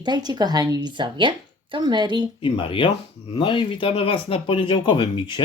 Witajcie kochani widzowie, to Mary. i Mario. No i witamy Was na poniedziałkowym miksie.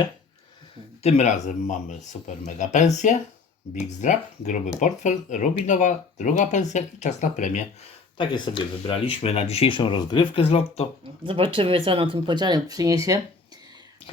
Tym razem mamy super mega pensję, Big Zdrap, gruby portfel, rubinowa, druga pensja i czas na premię. Takie sobie wybraliśmy na dzisiejszą rozgrywkę z Lotto. Zobaczymy co nam tym podziałem przyniesie.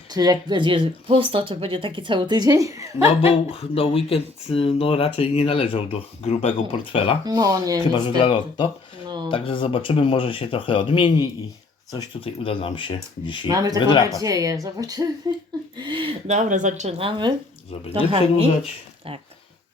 Czy jak będzie pusto, czy będzie taki cały tydzień? No bo no, weekend no, raczej nie należał do grubego portfela, No nie, chyba że niestety. dla Lotto. No. Także zobaczymy, może się trochę odmieni i coś tutaj uda nam się dzisiaj Mamy taką wydrapać. nadzieję, zobaczymy. Dobra, zaczynamy. Żeby nie Kochani. przedłużać, Tak,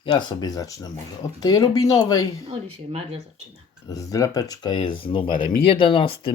ja sobie zacznę może od tej rubinowej. no dzisiaj Maria zaczyna. Zdrapeczka jest z numerem 11.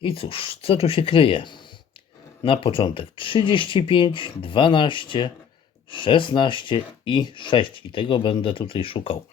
I cóż, co tu się kryje? Na początek 35, 12, 16 i 6. I tego będę tutaj szukał.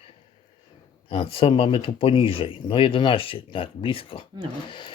A co mamy tu poniżej? No 11, tak, blisko. No,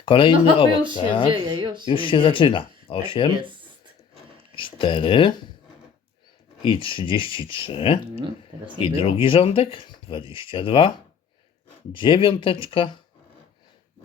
Kolejny no obok, już się tak? dzieje, już, Już się dzieje. zaczyna. Tak 8, jest. 4 i 33. Mhm, teraz I było. drugi rządek 22, dziewiąteczka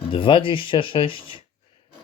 26,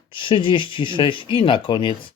36 i na koniec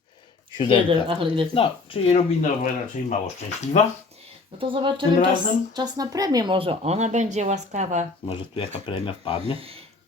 Siedem, siódemka. ale ile No, czyli Rubinowa raczej mało szczęśliwa. No to zobaczymy Tym czas, razem? czas na premię, może ona będzie łaskawa. Może tu jaka premia wpadnie.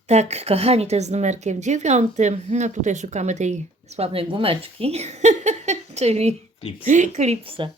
Tak, kochani, to jest z numerkiem dziewiątym. No tutaj szukamy tej sławnej gumeczki, czyli Klips. klipsa.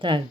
Tak.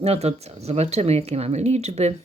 No to co? Zobaczymy, jakie mamy liczby.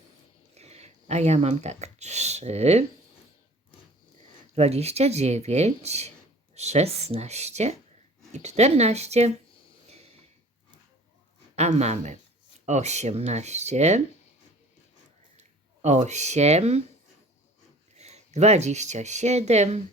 A ja mam tak 3, 29, 16 i 14. A mamy 18, 8, 27,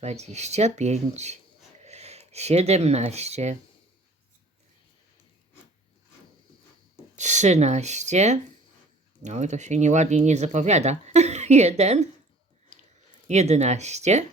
25, 17, 13. No i to się nieładnie nie zapowiada. 1, 11,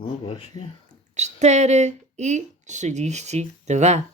No właśnie. 4 i 32.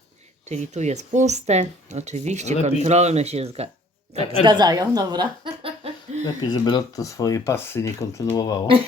Czyli tu jest puste. Oczywiście Lepiej- kontrolne się zga- tak, Tak, zgadzają. Dobra. Lepiej, żeby Lotto swojej pasy nie kontynuowało.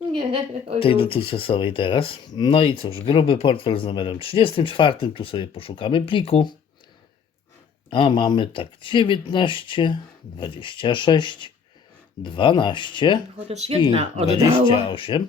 Nie, Tej dotychczasowej teraz. No i cóż, gruby portfel z numerem 34. Tu sobie poszukamy pliku. A mamy tak 19, 26, 12 Chociaż i jedna oddała. 28.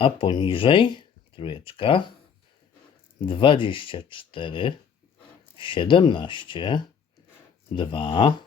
A poniżej trójeczka 24, 17, 2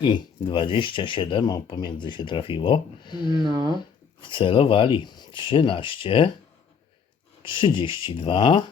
i 27. O, pomiędzy się trafiło. No. Wcelowali 13, 32,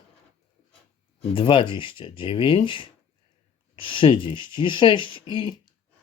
29, 36 i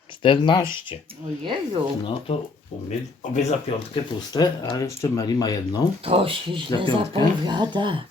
14. Ojeju. No to u mnie obie za piątkę puste, a jeszcze Meli ma jedną. To się źle piątkę? zapowiada.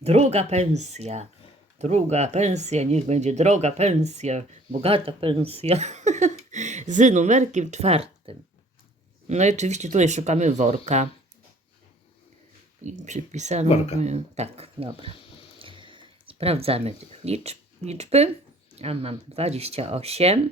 Druga pensja. Druga pensja, niech będzie droga pensja, bogata pensja. Z numerkiem czwartym. No i oczywiście tutaj szukamy worka. I przypisano. Worka. Tak, dobra. Sprawdzamy tych liczb, liczby. A mam 28,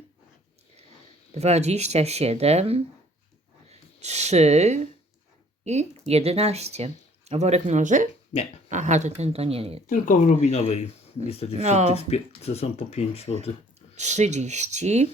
27, 3 i 11. A worek mnoży? Nie, Aha, to ten to nie jest. tylko w rubinowej. Niestety wśród No. tych, spie- co są po 5 zł. 30,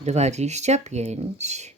25,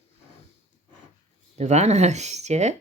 12,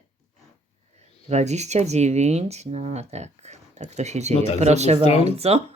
29, no tak, tak to się dzieje, tak, z proszę obu stron. bardzo,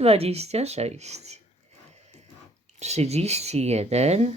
26, 31,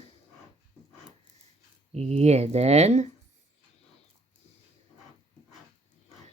1,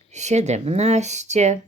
17,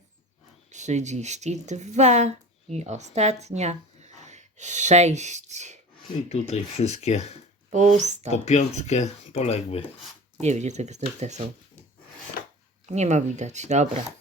32 i ostatnia 6. I tutaj wszystkie po piątkę poległy. Nie wiem, gdzie te, te są. Nie ma widać. Dobra.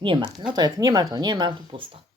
Nie ma. No to jak nie ma, to nie ma, to pusto.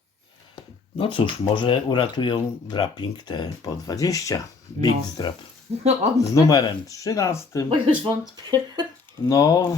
No cóż, może uratują draping te po 20. Big No. Zdrap. No on, Z numerem 13. bo już wątpię. No,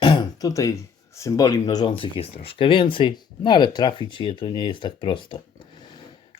tutaj symboli mnożących jest troszkę więcej, no ale trafić je to nie jest tak prosto.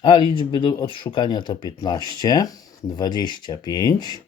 A liczby do odszukania to 15, 25,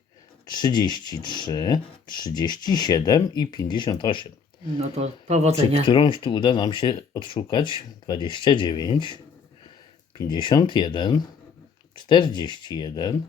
33, 37 i 58. No to Czy powodzenia. którąś tu uda nam się odszukać? 29, 51, 41,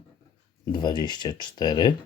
24,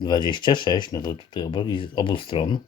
26, no to tutaj obu, obu stron.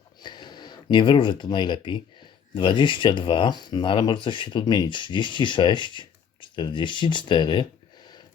Nie wróży tu najlepiej. 22, no ale może coś się tu zmieni. 36, 44,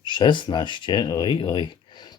16, oj, oj,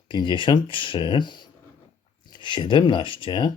53, 17,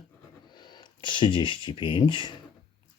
35,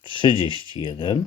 31,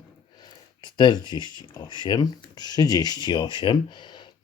48, 38.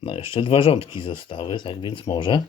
No jeszcze dwa rządki zostały, tak więc może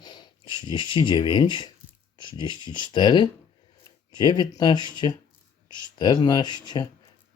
39, 34, 19, 14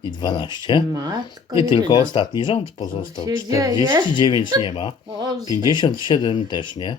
i 12. Matko I tylko jedyna. ostatni rząd pozostał. się dzieje? 49 nie ma. Boże. 57 też nie.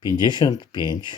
55,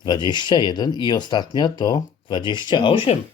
21 i ostatnia to 28.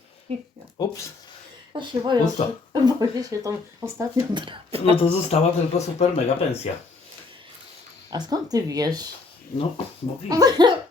Ups. Ja się boję, Pusto. boję się tą ostatnią No to została tylko super mega pensja. A skąd ty wiesz? No, mówi.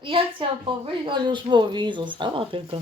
Ja chciałam powiedzieć, on już mówi, została tylko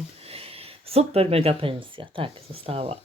super mega pensja. Tak, została.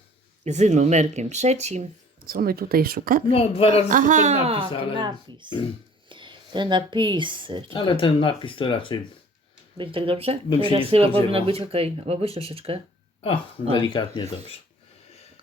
Z numerkiem trzecim. Co my tutaj szukamy? No, dwa razy super napis, te ale, napisy. Te napisy. Ale ten napis to raczej. Być tak dobrze? Bym się Teraz nie chyba spodziewał. powinno być ok. Być troszeczkę. O, delikatnie dobrze.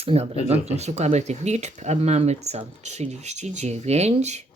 Dobra, Będzie no to okej. szukamy tych liczb, a mamy co? 39,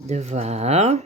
2,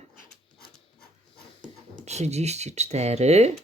34,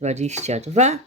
22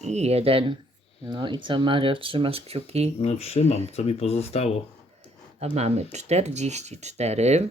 i 1. No i co Mario, trzymasz kciuki? No trzymam, co mi pozostało. A mamy 44,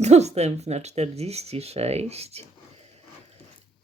dostępna 46,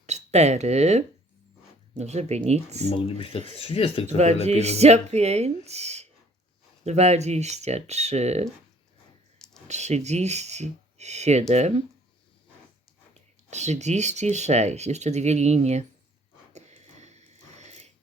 4, no żeby nic, Mogli być tak z 30 trochę lepiej. 25, 23, 37, 36, jeszcze dwie linie.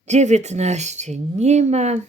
19 nie ma,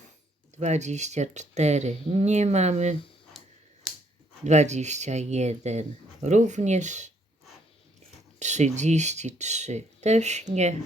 24 nie mamy, 21 również, 33 też nie,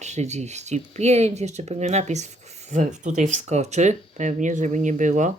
35, jeszcze pewnie napis w, w, tutaj wskoczy, pewnie, żeby nie było.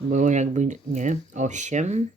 Było jakby nie, 8,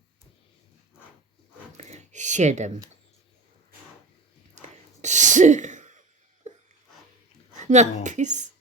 7, 3, napis.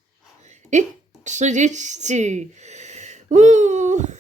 I 30. Uuu.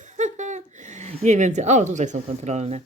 Nie wiem, ty, o tutaj są kontrolne.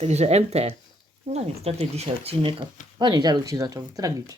Także MT. No niestety dzisiaj odcinek poniedziałek się zaczął tragicznie.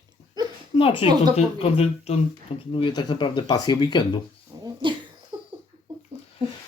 No, czyli Można konty, konty, kon- kontynuuje tak naprawdę pasję weekendu.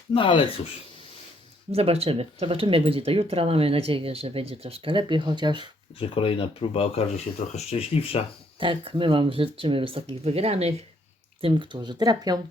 No ale cóż. Zobaczymy. Zobaczymy, jak będzie to jutro. Mamy nadzieję, że będzie troszkę lepiej, chociaż że kolejna próba okaże się trochę szczęśliwsza. tak, my Wam życzymy wysokich wygranych, tym, którzy trapią.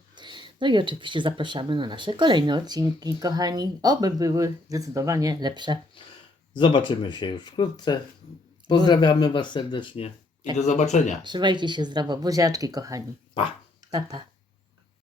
No i oczywiście zapraszamy na nasze kolejne odcinki, kochani. Oby były zdecydowanie lepsze. Zobaczymy się już wkrótce. Pozdrawiamy Was serdecznie i do zobaczenia. Trzymajcie się zdrowo, buziaczki, kochani. Pa! Pa, pa.